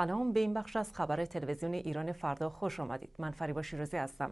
سلام. به این بخش از خبر تلویزیون ایران فردا خوش آمدید. من فریبا شیرازی هستم.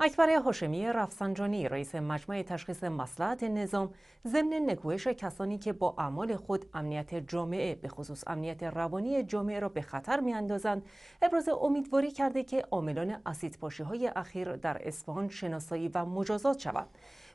اکبر هاشمی رفسنجانی رئیس مجمع تشخیص مسلحت نظام ضمن نکوهش کسانی که با اعمال خود امنیت جامعه به خصوص امنیت روانی جامعه را به خطر میاندازند ابراز امیدواری کرده که عاملان اسیدپاشی های اخیر در اصفهان شناسایی و مجازات شوند.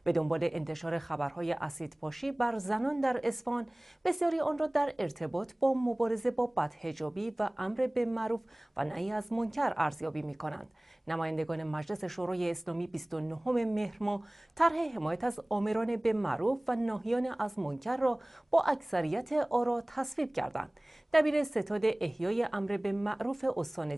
به دنبال انتشار خبرهای اسیدپاشی بر زنان در اصفهان بسیاری آن را در ارتباط با مبارزه با بدهجابی و امر به معروف و نهی از منکر ارزیابی می کنند نمایندگان مجلس شورای اسلامی 29 مهر ماه طرح حمایت از آمران به معروف و ناهیان از منکر را با اکثریت آرا تصویب کردند. دبیر ستاد احیای امر به معروف استان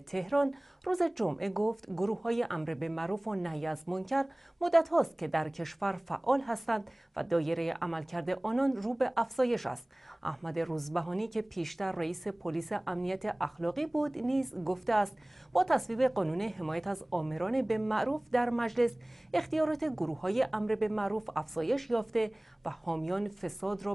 تهران روز جمعه گفت گروه های امر به معروف و نهی از منکر مدت هاست که در کشور فعال هستند و دایره عملکرد آنان رو به افزایش است. احمد روزبهانی که پیشتر رئیس پلیس امنیت اخلاقی بود نیز گفته است با تصویب قانون حمایت از آمران به معروف در مجلس اختیارات گروه های امر به معروف افزایش یافته و حامیان فساد را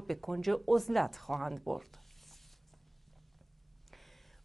به کنج عزلت خواهند برد.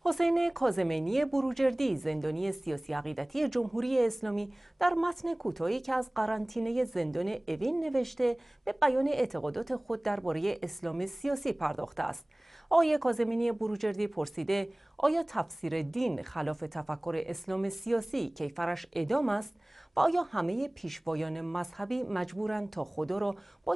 حسین کازمینی بروجردی زندانی سیاسی عقیدتی جمهوری اسلامی در متن کوتاهی که از قرنطینه زندان اوین نوشته به بیان اعتقادات خود درباره اسلام سیاسی پرداخته است. آقای کازمینی بروجردی پرسیده آیا تفسیر دین خلاف تفکر اسلام سیاسی کیفرش ادام است؟ و آیا همه پیشوایان مذهبی مجبورند تا خدا را با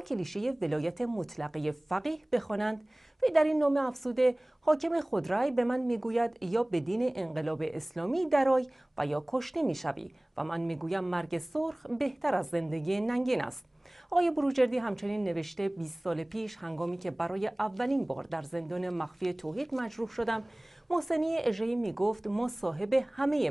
کلیشه ولایت مطلقه فقیه بخوانند؟ و در این نامه افسوده حاکم خودرای به من می‌گوید یا به دین انقلاب اسلامی درای و یا کشته می‌شوی و من می‌گویم مرگ سرخ بهتر از زندگی ننگین است. آقای بروجردی همچنین نوشته 20 سال پیش هنگامی که برای اولین بار در زندان مخفی توحید مجروح شدم محسنی اژه‌ای می گفت ما صاحب همه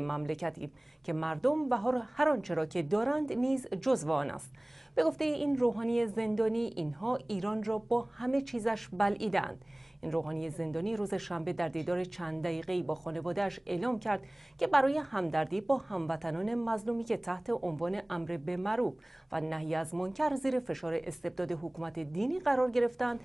مملکتیم که مردم و هر آنچه را که دارند نیز جزو آن است. به گفته این روحانی زندانی اینها ایران را با همه چیزش بلعیدند. این روحانی زندانی روز شنبه در دیدار چند دقیقه‌ای با خانوادهش اعلام کرد که برای همدردی با هموطنان مظلومی که تحت عنوان امر به معروف و نهی از منکر زیر فشار استبداد حکومت دینی قرار گرفتند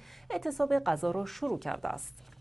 اعتصاب غذا را شروع کرده است.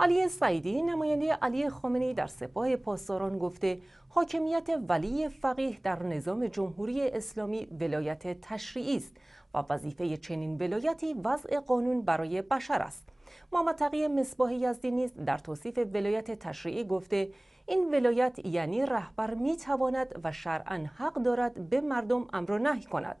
علی سعیدی نماینده علی خامنه‌ای در سپاه پاسداران گفته حاکمیت ولی فقیه در نظام جمهوری اسلامی ولایت تشریعی است و وظیفه چنین ولایتی وضع قانون برای بشر است. محمد تقی مصباح یزدی نیز در توصیف ولایت تشریعی گفته این ولایت یعنی رهبر می تواند و شرعا حق دارد به مردم امر و نهی کند.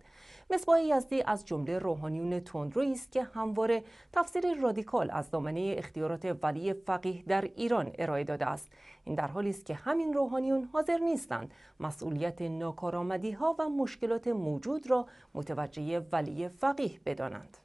مصباح یزدی از جمله روحانیون تندرویی است که همواره تفسیر رادیکال از دامنه اختیارات ولی فقیه در ایران ارائه داده است. این در حالی است که همین روحانیون حاضر نیستند مسئولیت ناکارآمدی ها و مشکلات موجود را متوجه ولی فقیه بدانند.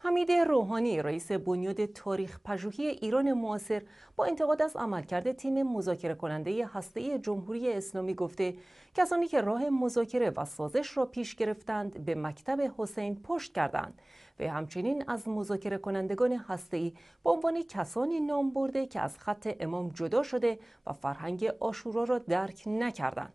حمید روحانی رئیس بنیاد تاریخ پژوهی ایران معاصر با انتقاد از عملکرد تیم مذاکره کننده هسته جمهوری اسلامی گفته کسانی که راه مذاکره و سازش را پیش گرفتند به مکتب حسین پشت کردند. و همچنین از مذاکره کنندگان هسته‌ای به عنوان کسانی نام برده که از خط امام جدا شده و فرهنگ آشورا را درک نکردند.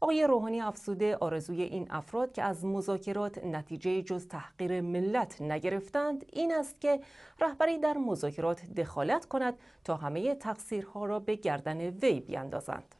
آقای روحانی افسوده آرزوی این افراد که از مذاکرات نتیجه جز تحقیر ملت نگرفتند این است که رهبری در مذاکرات دخالت کند تا همه تقصیرها را به گردن وی بیاندازند.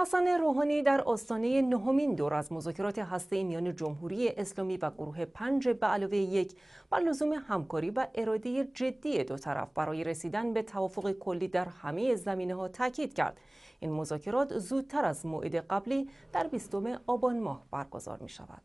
حسن روحانی در آستانه نهمین دور از مذاکرات هسته میان جمهوری اسلامی و گروه پنج به علاوه یک بر لزوم همکاری و اراده جدی دو طرف برای رسیدن به توافق کلی در همه زمینه ها تاکید کرد این مذاکرات زودتر از موعد قبلی در بیستم آبان ماه برگزار می شود.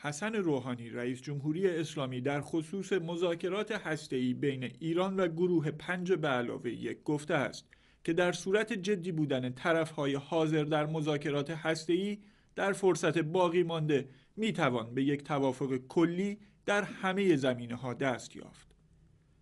حسن روحانی رئیس جمهوری اسلامی در خصوص مذاکرات هسته‌ای بین ایران و گروه پنج به علاوه یک گفته است که در صورت جدی بودن طرفهای حاضر در مذاکرات هسته‌ای در فرصت باقی مانده می توان به یک توافق کلی در همه زمینه ها دست یافت.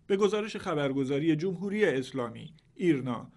به گزارش خبرگزاری جمهوری اسلامی ایرنا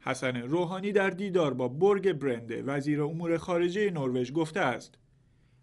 حسن روحانی در دیدار با برگ برنده وزیر امور خارجه نروژ گفته است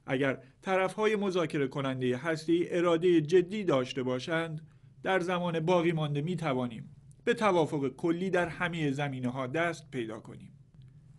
اگر طرفهای مذاکره کننده هستی اراده جدی داشته باشند در زمان باقی مانده می توانیم به توافق کلی در همه زمینه ها دست پیدا کنیم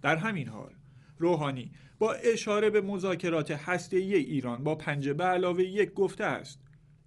در همین حال روحانی با اشاره به مذاکرات هسته‌ای ایران با پنجه به علاوه یک گفته است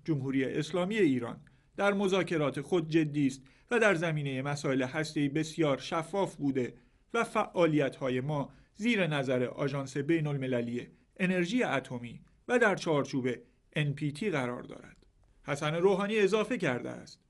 جمهوری اسلامی ایران در مذاکرات خود جدی است و در زمینه مسائل هسته‌ای بسیار شفاف بوده و فعالیت‌های ما زیر نظر آژانس بین المللی انرژی اتمی و در چارچوب NPT قرار دارد. حسن روحانی اضافه کرده است.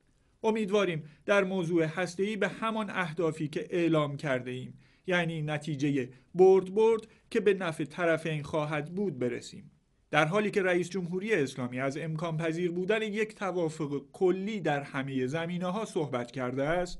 امیدواریم در موضوع هسته‌ای به همان اهدافی که اعلام کرده ایم یعنی نتیجه برد برد که به نفع طرفین خواهد بود برسیم. در حالی که رئیس جمهوری اسلامی از امکان پذیر بودن یک توافق کلی در همه زمینه ها صحبت کرده است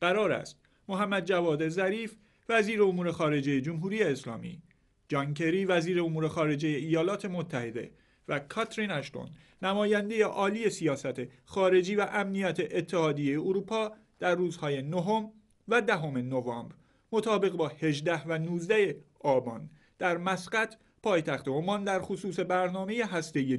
قرار است محمد جواد ظریف وزیر امور خارجه جمهوری اسلامی جان کری وزیر امور خارجه ایالات متحده و کاترین اشتون نماینده عالی سیاست خارجی و امنیت اتحادیه اروپا در روزهای نهم و دهم نوامبر مطابق با 18 و 19 آبان در مسقط پایتخت عمان در خصوص برنامه هسته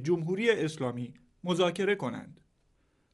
جمهوری اسلامی مذاکره کنند.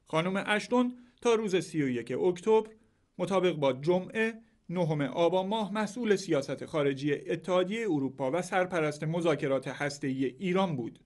خانم اشتون تا روز 31 اکتبر مطابق با جمعه نهم آبان ماه مسئول سیاست خارجی اتحادیه اروپا و سرپرست مذاکرات هسته‌ای ایران بود.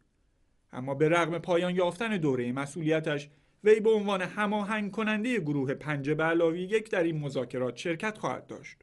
اما به رغم پایان یافتن دوره مسئولیتش وی به عنوان هماهنگ کننده گروه پنجه به علاوه یک در این مذاکرات شرکت خواهد داشت.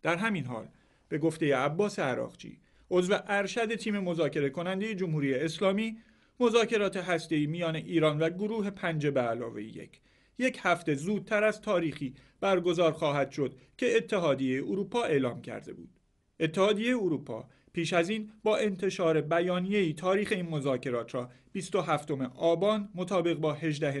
در همین حال به گفته عباس عراقچی عضو ارشد تیم مذاکره کننده جمهوری اسلامی مذاکرات هسته‌ای میان ایران و گروه پنجه به علاوه یک یک هفته زودتر از تاریخی برگزار خواهد شد که اتحادیه اروپا اعلام کرده بود. اتحادیه اروپا پیش از این با انتشار بیانیه‌ای تاریخ این مذاکرات را 27 آبان مطابق با 18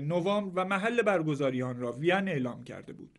نوامبر و محل برگزاری آن را وین اعلام کرده بود.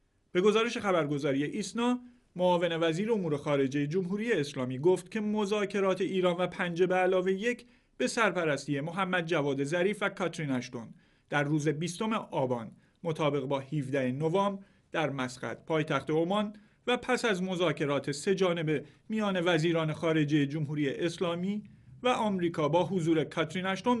به گزارش خبرگزاری ایسنا معاون وزیر امور خارجه جمهوری اسلامی گفت که مذاکرات ایران و پنجه به علاوه یک به سرپرستی محمد جواد ظریف و کاترین اشتون در روز 20 آبان مطابق با 17 نوامبر در مسقط پایتخت عمان و پس از مذاکرات سه جانبه میان وزیران خارجه جمهوری اسلامی و آمریکا با حضور کاترین اشتون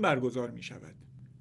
برگزار می شود.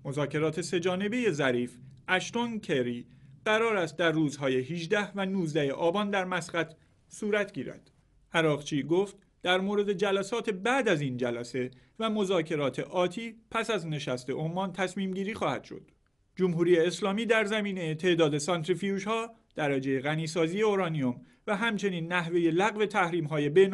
مذاکرات سه جانبه ظریف اشتون کری قرار است در روزهای 18 و 19 آبان در مسقط صورت گیرد. عراقچی گفت در مورد جلسات بعد از این جلسه و مذاکرات آتی پس از نشست عمان تصمیم گیری خواهد شد. جمهوری اسلامی در زمینه تعداد سانتریفیوژ ها، درجه غنیسازی اورانیوم و همچنین نحوه لغو تحریم های بین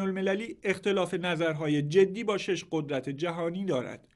المللی اختلاف نظرهای جدی با شش قدرت جهانی دارد.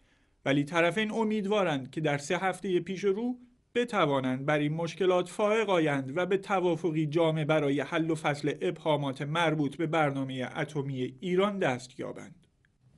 ولی طرفین امیدوارند که در سه هفته پیش رو بتوانند بر این مشکلات فائق آیند و به توافقی جامع برای حل و فصل ابهامات مربوط به برنامه اتمی ایران دست یابند.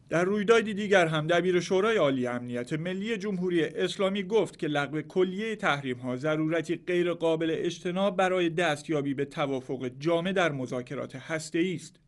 در رویدادی دیگر هم دبیر شورای عالی امنیت ملی جمهوری اسلامی گفت که لغو کلیه تحریم ها ضرورتی غیر قابل اجتناب برای دستیابی به توافق جامع در مذاکرات هسته است.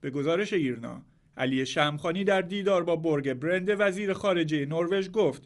به گزارش ایرنا، علی شمخانی در دیدار با برگ برند وزیر خارجه نروژ گفت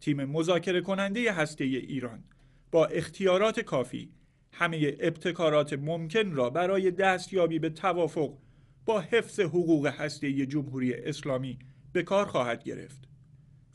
تیم مذاکره کننده هسته ایران با اختیارات کافی همه ابتکارات ممکن را برای دستیابی به توافق با حفظ حقوق هسته جمهوری اسلامی به کار خواهد گرفت.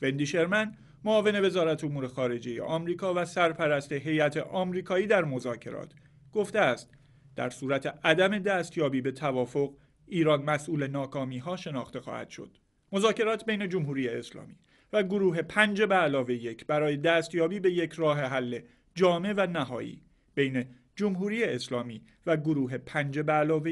وندی شرمن معاون وزارت امور خارجه آمریکا و سرپرست هیئت آمریکایی در مذاکرات گفته است در صورت عدم دستیابی به توافق ایران مسئول ناکامی ها شناخته خواهد شد. مذاکرات بین جمهوری اسلامی و گروه پنج به علاوه یک برای دستیابی به یک راه حل جامع و نهایی بین جمهوری اسلامی و گروه پنج به علاوه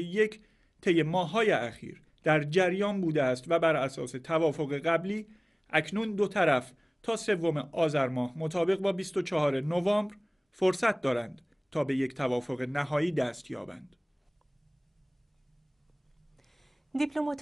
یک طی ماههای اخیر در جریان بوده است و بر اساس توافق قبلی اکنون دو طرف تا سوم آذر ماه مطابق با 24 نوامبر فرصت دارند تا به یک توافق نهایی دست یابند.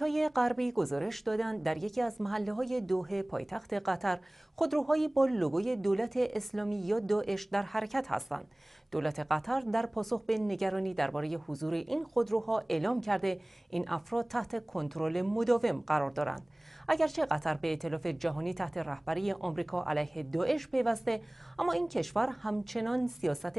های غربی گزارش دادند در یکی از محله های دوه پایتخت قطر خودروهایی با لوگوی دولت اسلامی یا داعش در حرکت هستند. دولت قطر در پاسخ به نگرانی درباره حضور این خودروها اعلام کرده این افراد تحت کنترل مداوم قرار دارند. اگرچه قطر به اطلاف جهانی تحت رهبری آمریکا علیه داعش پیوسته اما این کشور همچنان سیاست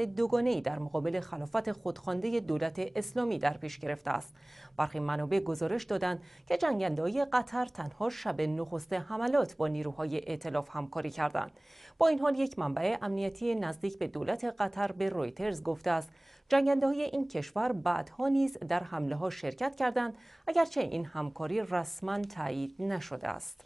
دوگانه‌ای در مقابل خلافت خودخوانده دولت اسلامی در پیش گرفته است. برخی منابع گزارش دادند که جنگندههای قطر تنها شب نخست حملات با نیروهای ائتلاف همکاری کردند. با این حال یک منبع امنیتی نزدیک به دولت قطر به رویترز گفته است جنگنده های این کشور بعدها نیز در حمله ها شرکت کردند اگرچه این همکاری رسما تایید نشده است.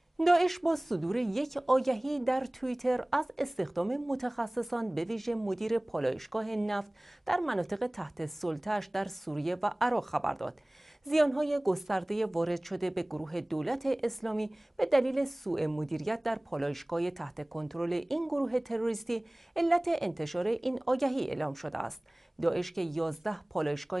داعش با صدور یک آگهی در توییتر از استخدام متخصصان به ویژه مدیر پالایشگاه نفت در مناطق تحت سلطهش در سوریه و عراق خبر داد. زیانهای گسترده وارد شده به گروه دولت اسلامی به دلیل سوء مدیریت در پالایشگاه تحت کنترل این گروه تروریستی علت انتشار این آگهی اعلام شده است. داعش که 11 پالایشگاه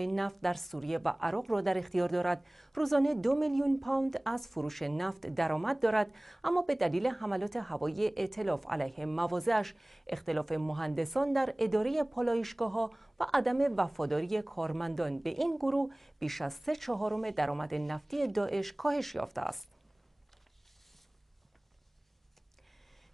نفت در سوریه و عراق را در اختیار دارد. روزانه دو میلیون پوند از فروش نفت درآمد دارد اما به دلیل حملات هوایی ائتلاف علیه مواضعش اختلاف مهندسان در اداره پالایشگاه ها و عدم وفاداری کارمندان. به این گروه بیش از سه چهارم درآمد نفتی داعش کاهش یافته است.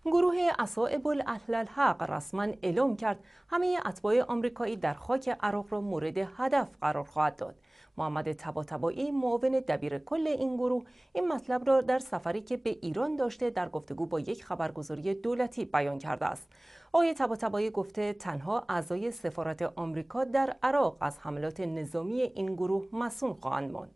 گروه اصائب الحق رسما اعلام کرد همه اتباع آمریکایی در خاک عراق را مورد هدف قرار خواهد داد. محمد تباتبایی معاون دبیر کل این گروه این مطلب را در سفری که به ایران داشته در گفتگو با یک خبرگزاری دولتی بیان کرده است. آقای تباتبایی گفته تنها اعضای سفارت آمریکا در عراق از حملات نظامی این گروه مسئول خواهند ماند.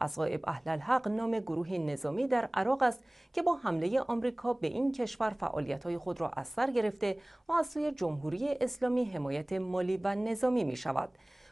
اصائب اهل الحق نام گروه نظامی در عراق است که با حمله آمریکا به این کشور فعالیت‌های خود را از سر گرفته و از سوی جمهوری اسلامی حمایت مالی و نظامی می شود.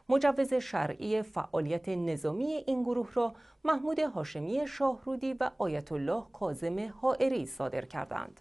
مجوز شرعی فعالیت نظامی این گروه را محمود هاشمی شاهرودی و آیت الله کاظم حائری صادر کردند.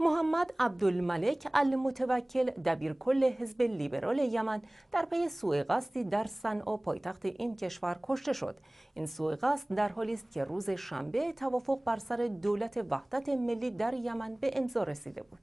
محمد عبدالملک المتوکل دبیرکل حزب لیبرال یمن در پی سوء قصدی در صنعا پایتخت این کشور کشته شد. این سوء قصد در حالی است که روز شنبه توافق بر سر دولت وحدت ملی در یمن به امضا رسیده بود.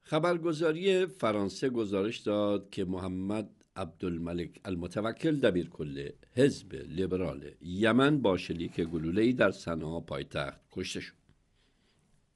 خبرگزاری فرانسه گزارش داد که محمد عبدالملک المتوکل دبیرکل حزب لیبرال یمن با شلیک گلوله‌ای در صنعا پایتخت کشته شد.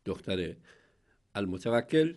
دختر المتوکل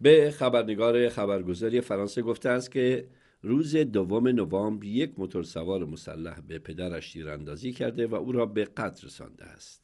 به خبرنگار خبرگزاری فرانسه گفته است که روز دوم نوامبر یک موتورسوار مسلح به پدرش تیراندازی کرده و او را به قتل رسانده است.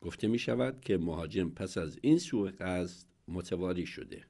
گفته می شود که مهاجم پس از این سوء قصد متواری شده.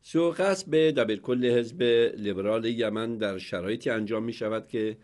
سوء قصد به دبیرکل حزب لیبرال یمن در شرایطی انجام می شود که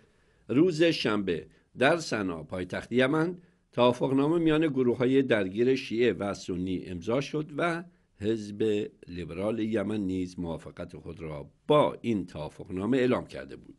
روز شنبه در سنا پایتخت یمن توافقنامه میان گروه های درگیر شیعه و سنی امضا شد و حزب لیبرال یمن نیز موافقت خود را با این توافقنامه اعلام کرده بود.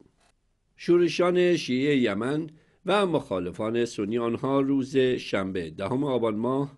شورشان شیعه یمن و مخالفان سنی آنها روز شنبه دهم آبان ماه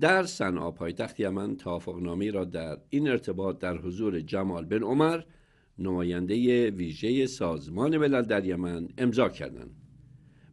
در صنعا پایتخت یمن توافقنامه را در این ارتباط در حضور جمال بن عمر نماینده ویژه سازمان ملل در یمن امضا کردند.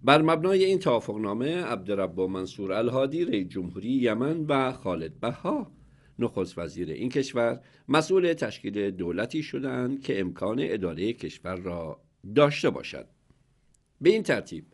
بر مبنای این توافقنامه عبدالرب منصور الهادی رئیس جمهوری یمن و خالد بها نخست وزیر این کشور مسئول تشکیل دولتی شدند که امکان اداره کشور را داشته باشد. به این ترتیب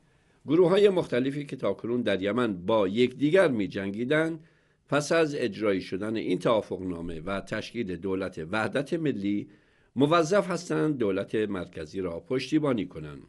گروه های مختلفی که تاکنون در یمن با یکدیگر می جنگیدن پس از اجرایی شدن این توافقنامه و تشکیل دولت وحدت ملی موظف هستند دولت مرکزی را پشتیبانی کنند.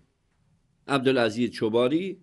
عبدالعزیز چوباری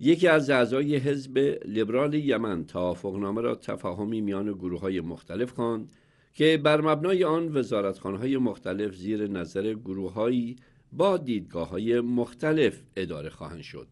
یکی از اعضای حزب لیبرال یمن توافقنامه را تفاهمی میان گروه های مختلف خواند که بر مبنای آن وزارتخانه مختلف زیر نظر گروههایی با دیدگاه های مختلف اداره خواهند شد.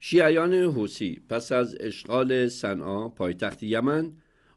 شیعیان حوسی پس از اشغال صنعا پایتخت یمن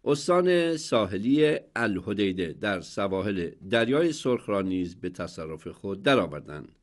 استان ساحلی الهدیده در سواحل دریای سرخ را نیز به تصرف خود درآوردند.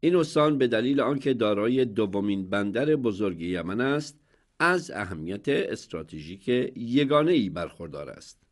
این استان به دلیل آنکه دارای دومین بندر بزرگ یمن است از اهمیت استراتژیک یگانه ای برخوردار است.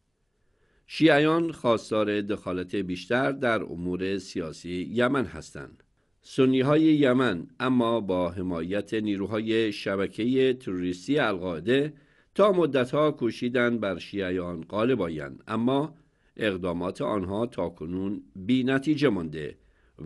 شیعیان خواستار دخالت بیشتر در امور سیاسی یمن هستند. سنی های یمن اما با حمایت نیروهای شبکه تروریستی القاعده تا مدتها کوشیدند بر شیعیان غالب آیند اما اقدامات آنها تاکنون بی نتیجه مانده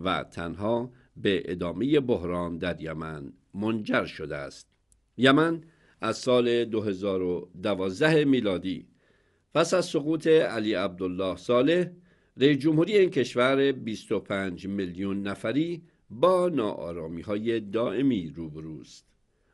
و تنها به ادامه بحران در یمن منجر شده است. یمن از سال 2012 میلادی پس از سقوط علی عبدالله صالح رئیس جمهوری این کشور 25 میلیون نفری با ناآرامی های دائمی روبروست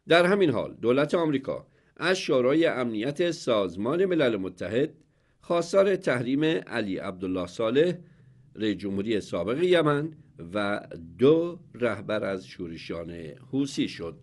در همین حال دولت آمریکا از شورای امنیت سازمان ملل متحد خواستار تحریم علی عبدالله صالح رئیس جمهوری سابق یمن و دو رهبر از شورشیان حوسی شد.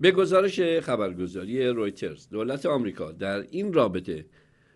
به گزارش خبرگزاری رویترز دولت آمریکا در این رابطه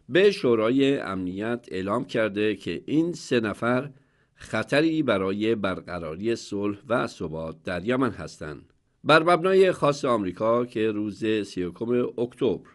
به شورای امنیت اعلام کرده که این سه نفر خطری برای برقراری صلح و ثبات در یمن هستند. بر مبنای خاص آمریکا که روز 31 اکتبر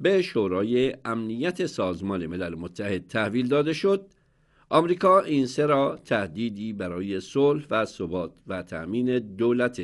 به شورای امنیت سازمان ملل متحد تحویل داده شد آمریکا این سه را تهدیدی برای صلح و ثبات و تأمین دولت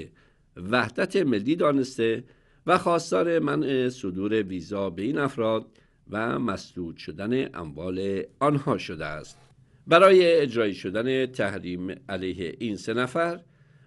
وحدت ملی دانسته و خواستار منع صدور ویزا به این افراد و مسدود شدن اموال آنها شده است. برای اجرایی شدن تحریم علیه این سه نفر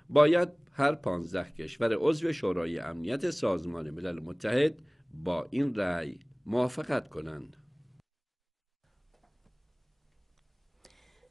باید هر پانزده کشور عضو شورای امنیت سازمان ملل متحد با این رأی موافقت کنند.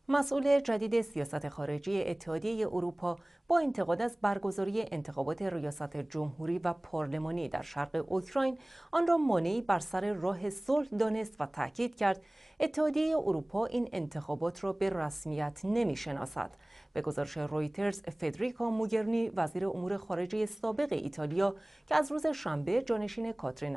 مسئول جدید سیاست خارجی اتحادیه اروپا با انتقاد از برگزاری انتخابات ریاست جمهوری و پارلمانی در شرق اوکراین آن را مانعی بر سر راه صلح دانست و تاکید کرد اتحادیه اروپا این انتخابات را به رسمیت نمی‌شناسد. به گزارش رویترز فدریکا موگرنی وزیر امور خارجه سابق ایتالیا که از روز شنبه جانشین کاترین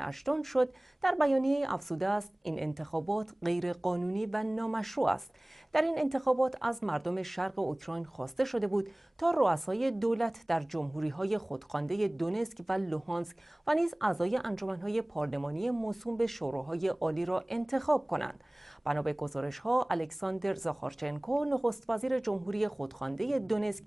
اشتون شد در بیانیه افزوده است این انتخابات غیر قانونی و نامشروع است. در این انتخابات از مردم شرق اوکراین خواسته شده بود تا رؤسای دولت در جمهوری های خودخوانده دونسک و لوهانسک و نیز اعضای انجمنهای پارلمانی موسوم به شوراهای عالی را انتخاب کنند. بنا به گزارش ها الکساندر زاخارچنکو نخست وزیر جمهوری خودخوانده دونسک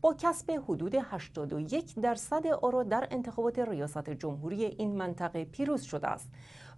با کسب حدود 81 درصد آرا در انتخابات ریاست جمهوری این منطقه پیروز شده است.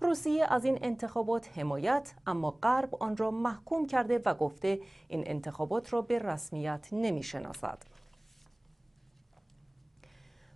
روسیه از این انتخابات حمایت اما غرب آن را محکوم کرده و گفته این انتخابات را به رسمیت نمی‌شناسد.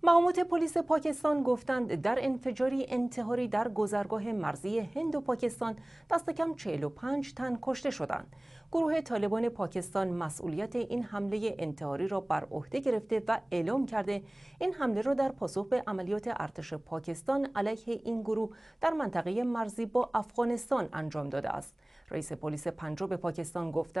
مقامات پلیس پاکستان گفتند در انفجاری انتحاری در گذرگاه مرزی هند و پاکستان دست کم 45 تن کشته شدند. گروه طالبان پاکستان مسئولیت این حمله انتحاری را بر عهده گرفته و اعلام کرده این حمله را در پاسخ به عملیات ارتش پاکستان علیه این گروه در منطقه مرزی با افغانستان انجام داده است. رئیس پلیس پنجاب پاکستان گفته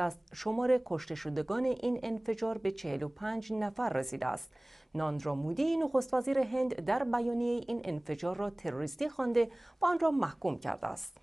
است شمار کشته شدگان این انفجار به 45 نفر رسیده است. ناندرا مودی نخست وزیر هند در بیانیه این انفجار را تروریستی خوانده و آن را محکوم کرده است.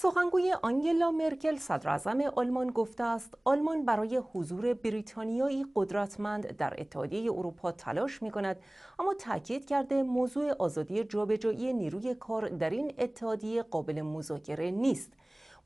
سخنگوی آنگلا مرکل صدر آلمان گفته است آلمان برای حضور بریتانیایی قدرتمند در اتحادیه اروپا تلاش می کند اما تاکید کرده موضوع آزادی جابجایی نیروی کار در این اتحادیه قابل مذاکره نیست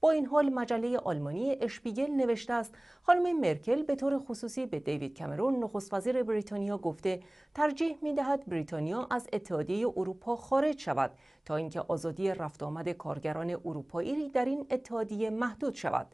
با این حال مجله آلمانی اشپیگل نوشته است. خانم مرکل به طور خصوصی به دیوید کمرون نخست وزیر بریتانیا گفته ترجیح می دهد بریتانیا از اتحادیه اروپا خارج شود تا اینکه آزادی رفت آمد کارگران اروپایی در این اتحادیه محدود شود.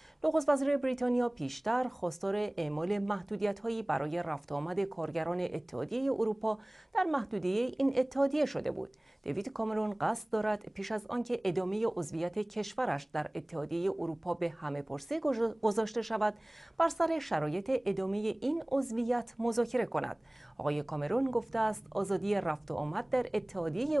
نخست وزیر بریتانیا پیشتر خواستار اعمال محدودیت هایی برای رفت آمد کارگران اتحادیه اروپا در محدودیه این اتحادیه شده بود. دیوید کامرون قصد دارد پیش از آنکه ادامه عضویت کشورش در اتحادیه اروپا به همه پرسه گذاشته شود بر سر شرایط ادامه این عضویت مذاکره کند. آقای کامرون گفته است آزادی رفت و آمد در اتحادیه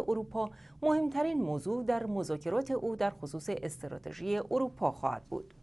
اروپا مهمترین موضوع در مذاکرات او در خصوص استراتژی اروپا خواهد بود.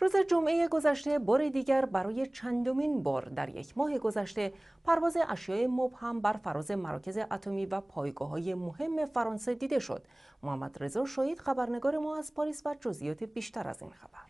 روز جمعه گذشته بار دیگر برای چندمین بار در یک ماه گذشته پرواز اشیاء مبهم بر فراز مراکز اتمی و پایگاه های مهم فرانسه دیده شد. محمد رضا شهید خبرنگار ما از پاریس و جزئیات بیشتر از این خبر.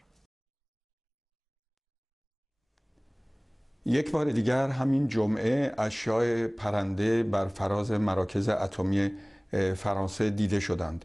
یک بار دیگر همین جمعه اشیاء پرنده بر فراز مراکز اتمی فرانسه دیده شدند.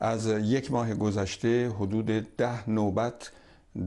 از یک ماه گذشته حدود ده نوبت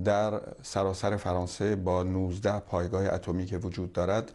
در سراسر فرانسه با 19 پایگاه اتمی که وجود دارد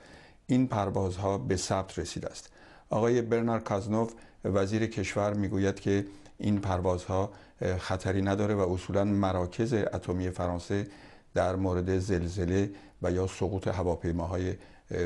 این پروازها به ثبت رسیده است. آقای برنار کازنوف وزیر کشور می‌گوید که این پروازها خطری نداره و اصولا مراکز اتمی فرانسه در مورد زلزله و یا سقوط هواپیماهای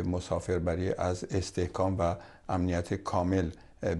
مسافربری از استحکام و امنیت کامل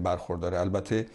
برخورداره. البته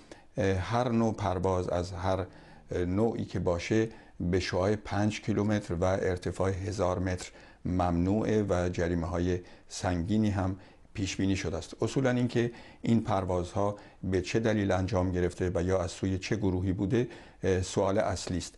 هر نوع پرواز از هر نوعی که باشه به شعاع 5 کیلومتر و ارتفاع هزار متر ممنوعه و جریمه های سنگینی هم پیش بینی شده است. اصولا اینکه این پروازها به چه دلیل انجام گرفته و یا از سوی چه گروهی بوده سوال اصلی است.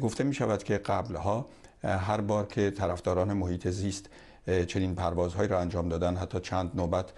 گفته می شود که قبلها هر بار که طرفداران محیط زیست چنین پروازهایی را انجام دادن حتی چند نوبت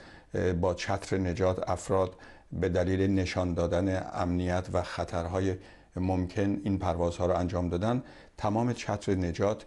با چتر نجات افراد به دلیل نشان دادن امنیت و خطرهای ممکن این پروازها را انجام دادن تمام چتر نجات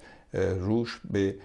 روش به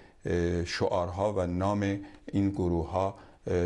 شعارها و نام این گروه ها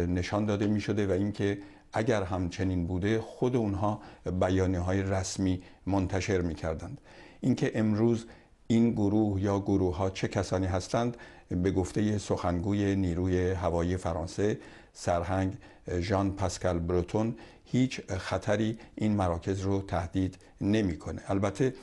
نشان داده می شده و اینکه اگر همچنین بوده خود اونها بیانیه های رسمی منتشر می کردند اینکه امروز این گروه یا گروه ها چه کسانی هستند به گفته سخنگوی نیروی هوایی فرانسه سرهنگ ژان پاسکال بروتون هیچ خطری این مراکز رو تهدید نمی‌کنه. البته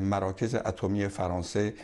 مراکز اتمی فرانسه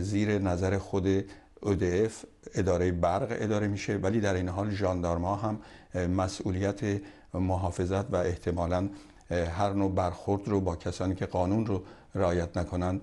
زیر نظر خود ODF اداره برق اداره میشه ولی در این حال ژاندارما هم مسئولیت محافظت و احتمالا هر نوع برخورد رو با کسانی که قانون رو رعایت نکنند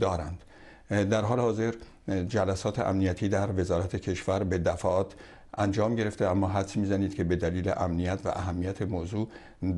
دارند. در حال حاضر جلسات امنیتی در وزارت کشور به دفعات انجام گرفته اما حدس می‌زنید که به دلیل امنیت و اهمیت موضوع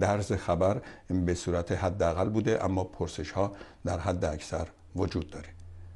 درز خبر به صورت حداقل بوده اما پرسش ها در حد اکثر وجود داره.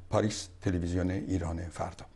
پاریس تلویزیون ایران فردا.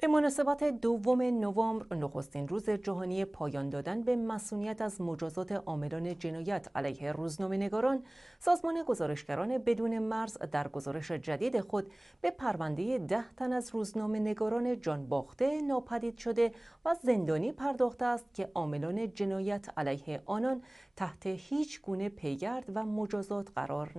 به مناسبت دوم نوامبر نخستین روز جهانی پایان دادن به مسئولیت از مجازات عاملان جنایت علیه روزنامه نگاران سازمان گزارشگران بدون مرز در گزارش جدید خود به پرونده ده تن از روزنامه نگاران جان باخته ناپدید شده و زندانی پرداخته است که عاملان جنایت علیه آنان تحت هیچ گونه پیگرد و مجازات قرار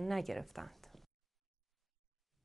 نگرفتند.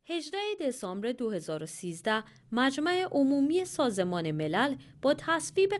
18 دسامبر 2013 مجمع عمومی سازمان ملل با تصویب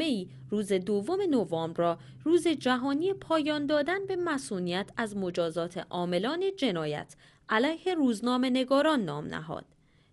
ای روز دوم نوامبر را روز جهانی پایان دادن به مسئولیت از مجازات عاملان جنایت علیه روزنامه نگاران نام نهاد.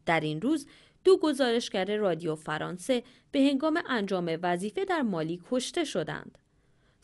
در این روز دو گزارشگر رادیو فرانسه به هنگام انجام وظیفه در مالی کشته شدند.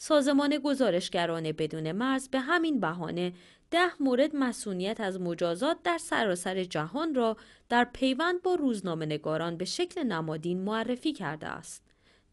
سازمان گزارشگران بدون مرز به همین بهانه ده مورد مسئولیت از مجازات در سراسر جهان را در پیوند با روزنامه نگاران به شکل نمادین معرفی کرده است.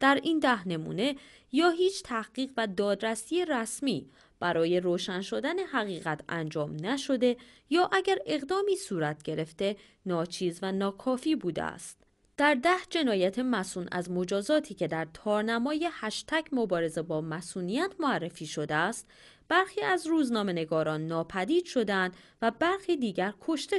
در این ده نمونه یا هیچ تحقیق و دادرسی رسمی برای روشن شدن حقیقت انجام نشده یا اگر اقدامی صورت گرفته ناچیز و ناکافی بوده است. در ده جنایت مسون از مجازاتی که در تارنمای هشتگ مبارزه با مسئولیت معرفی شده است برخی از روزنامه نگاران ناپدید شدند و برخی دیگر کشته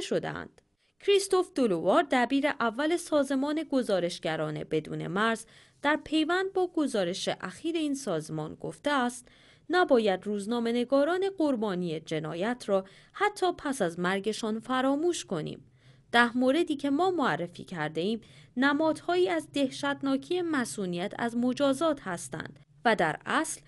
شدند. کریستوف دولوار دبیر اول سازمان گزارشگران بدون مرز در پیوند با گزارش اخیر این سازمان گفته است نباید روزنامه نگاران قربانی جنایت را حتی پس از مرگشان فراموش کنیم. ده موردی که ما معرفی کرده ایم نمادهایی از دهشتناکی مسئولیت از مجازات هستند و در اصل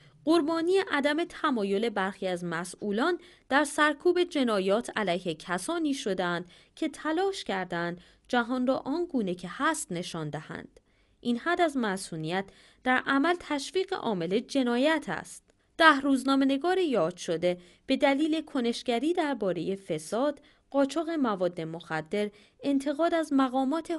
قربانی عدم تمایل برخی از مسئولان در سرکوب جنایات علیه کسانی شدند که تلاش کردند جهان را آنگونه که هست نشان دهند. این حد از مسئولیت در عمل تشویق عامل جنایت است. ده روزنامه نگار یاد شده به دلیل کنشگری درباره فساد، قاچاق مواد مخدر، انتقاد از مقامات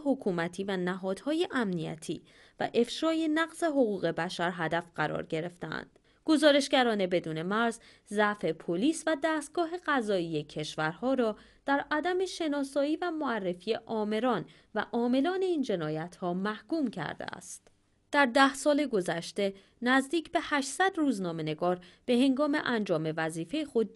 حکومتی و نهادهای امنیتی و افشای نقض حقوق بشر هدف قرار گرفتند. گزارشگران بدون مرز ضعف پلیس و دستگاه قضایی کشورها را در عدم شناسایی و معرفی آمران و عاملان این جنایت ها محکوم کرده است. در ده سال گذشته نزدیک به 800 روزنامه نگار به هنگام انجام وظیفه خود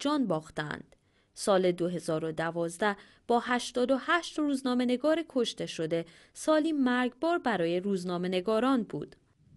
جان باختند. سال 2012 با 88 روزنامه نگار کشته شده سالی مرگبار برای روزنامه نگاران بود.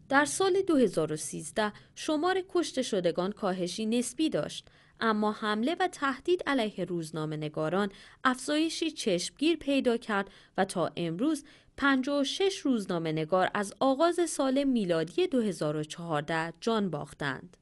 در سال 2013 شمار کشته شدگان کاهشی نسبی داشت اما حمله و تهدید علیه روزنامه نگاران افزایشی چشمگیر پیدا کرد و تا امروز 56 روزنامه نگار از آغاز سال میلادی 2014 جان باختند.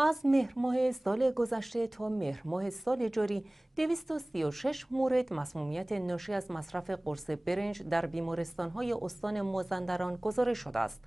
از مهر ماه سال گذشته تا مهر ماه سال جاری 236 مورد مسمومیت ناشی از مصرف قرص برنج در بیمارستانهای استان مازندران گزارش شده است.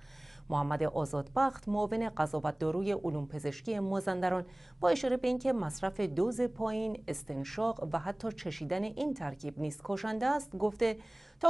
محمد آزادبخت معاون غذا و داروی علوم پزشکی مازندران با اشاره به اینکه مصرف دوز پایین استنشاق و حتی چشیدن این ترکیب نیز کشنده است گفته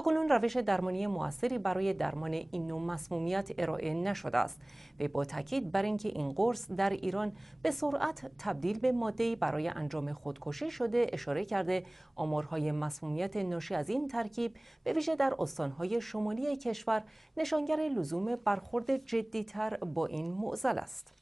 کنون روش درمانی موثری برای درمان این نوع مسمومیت ارائه نشده است. و با تاکید بر اینکه این قرص در ایران به سرعت تبدیل به ماده برای انجام خودکشی شده اشاره کرده آمارهای مسمومیت ناشی از این ترکیب به ویژه در استانهای شمالی کشور نشانگر لزوم برخورد جدیتر با این معضل است.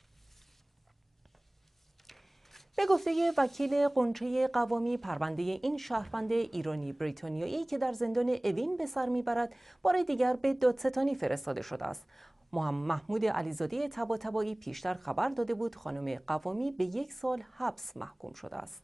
به گفته وکیل قنچه قوامی پرونده این شهروند ایرانی بریتانیایی که در زندان اوین به سر می‌برد بار دیگر به دادستانی فرستاده شده است. محمود علیزاده تبا پیشتر خبر داده بود خانم قوامی به یک سال حبس محکوم شده است.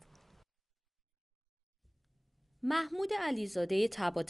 محمود علیزاده تبا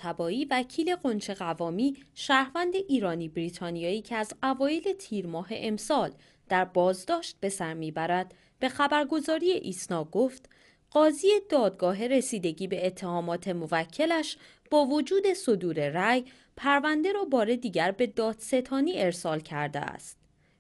وکیل قنچه قوامی شهروند ایرانی بریتانیایی که از اوایل تیر ماه امسال در بازداشت به سر می‌برد به خبرگزاری ایسنا گفت قاضی دادگاه رسیدگی به اتهامات موکلش با وجود صدور رأی پرونده را بار دیگر به دادستانی ارسال کرده است.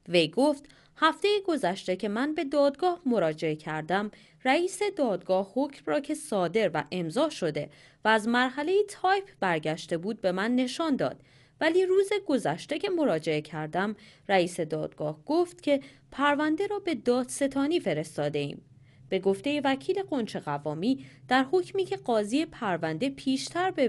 وی گفت هفته گذشته که من به دادگاه مراجعه کردم رئیس دادگاه حکم را که صادر و امضا شده و از مرحله تایپ برگشته بود به من نشان داد ولی روز گذشته که مراجعه کردم رئیس دادگاه گفت که پرونده را به دادستانی فرستاده ایم. به گفته وکیل غنچه قوامی در حکمی که قاضی پرونده پیشتر به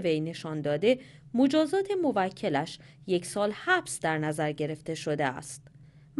وی نشان داده مجازات موکلش یک سال حبس در نظر گرفته شده است.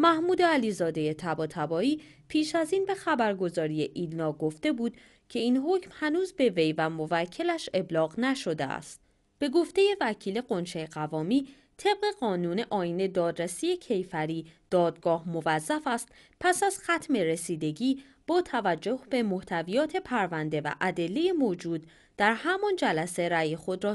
محمود علیزاده تبا تبایی پیش از این به خبرگزاری ایلنا گفته بود که این حکم هنوز به وی و موکلش ابلاغ نشده است. به گفته وکیل قنچه قوامی طبق قانون آین دادرسی کیفری دادگاه موظف است پس از ختم رسیدگی با توجه به محتویات پرونده و ادله موجود در همان جلسه رأی خود را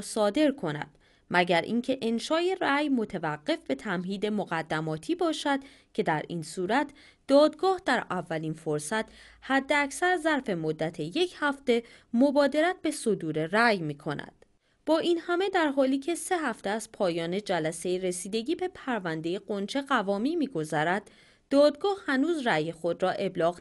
صادر کند مگر اینکه انشای رأی متوقف به تمهید مقدماتی باشد که در این صورت دادگاه در اولین فرصت حد اکثر ظرف مدت یک هفته مبادرت به صدور رأی می کند. با این همه در حالی که سه هفته از پایان جلسه رسیدگی به پرونده قنچه قوامی میگذرد دادگاه هنوز رأی خود را ابلاغ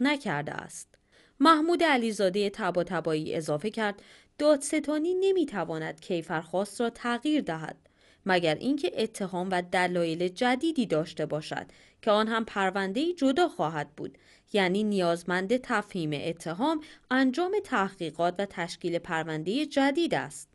نکرده است محمود علیزاده تبا تبایی اضافه کرد دادستانی نمی‌تواند کیفرخواست را تغییر دهد مگر اینکه اتهام و دلایل جدیدی داشته باشد که آن هم پرونده جدا خواهد بود یعنی نیازمند تفهیم اتهام انجام تحقیقات و تشکیل پرونده جدید است.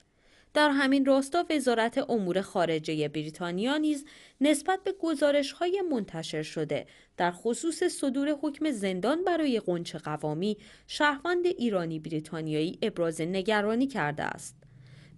در همین راستا وزارت امور خارجه بریتانیا نیز نسبت به گزارش های منتشر شده در خصوص صدور حکم زندان برای قنچه قوامی شهروند ایرانی بریتانیایی ابراز نگرانی کرده است.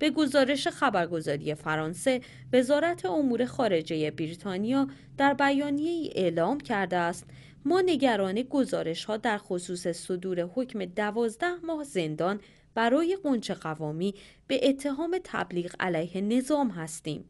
به گزارش خبرگزاری فرانسه وزارت امور خارجه بریتانیا در بیانیه ای اعلام کرده است ما نگران گزارش ها در خصوص صدور حکم دوازده ماه زندان برای قنچه قوامی به اتهام تبلیغ علیه نظام هستیم.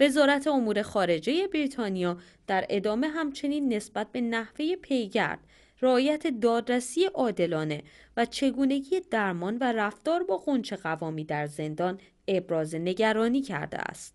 وزارت امور خارجه بریتانیا در ادامه همچنین نسبت به نحوه پیگرد رعایت دادرسی عادلانه و چگونگی درمان و رفتار با قنچه قوامی در زندان ابراز نگرانی کرده است.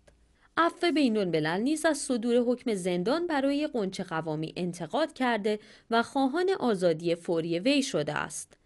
عفو بین الملل نیز از صدور حکم زندان برای قنچه قوامی انتقاد کرده و خواهان آزادی فوری وی شده است.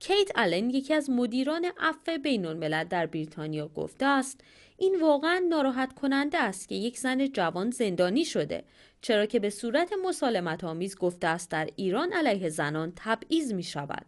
کیت آلن یکی از مدیران عفو بین الملل در بریتانیا گفته است این واقعا ناراحت کننده است که یک زن جوان زندانی شده چرا که به صورت مسالمت آمیز گفته است در ایران علیه زنان تبعیض می شود.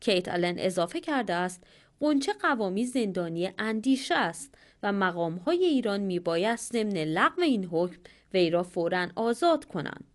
کیت آلن اضافه کرده است قنچه قوامی زندانی اندیشه است و مقام های ایران می بایست ضمن لغو این حکم وی را فورا آزاد کنند.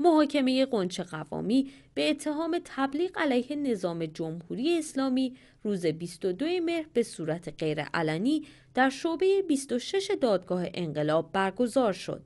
محاکمه قنچه قوامی به اتهام تبلیغ علیه نظام جمهوری اسلامی روز 22 مهر به صورت غیرعلنی در شعبه 26 دادگاه انقلاب برگزار شد.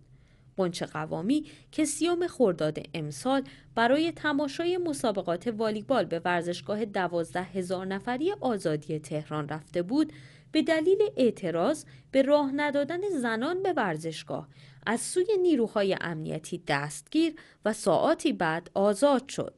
قنچه قوامی که سیوم خرداد امسال برای تماشای مسابقات والیبال به ورزشگاه دوازده هزار نفری آزادی تهران رفته بود به دلیل اعتراض به راه ندادن زنان به ورزشگاه از سوی نیروهای امنیتی دستگیر و ساعاتی بعد آزاد شد.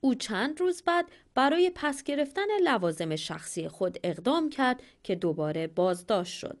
او چند روز بعد برای پس گرفتن لوازم شخصی خود اقدام کرد که دوباره بازداشت شد.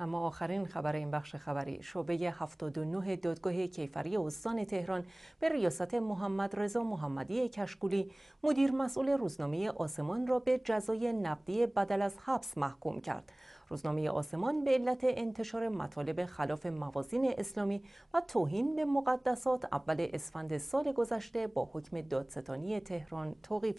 اما آخرین خبر این بخش خبری شعبه 79 دادگاه کیفری استان تهران به ریاست محمد رضا محمدی کشکولی مدیر مسئول روزنامه آسمان را به جزای نقدی بدل از حبس محکوم کرد روزنامه آسمان به علت انتشار مطالب خلاف موازین اسلامی و توهین به مقدسات اول اسفند سال گذشته با حکم دادستانی تهران توقیف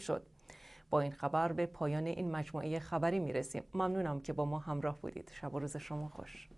شد. با این خبر به پایان این مجموعه خبری می‌رسیم. ممنونم که با ما همراه بودید. شب و روز شما خوش.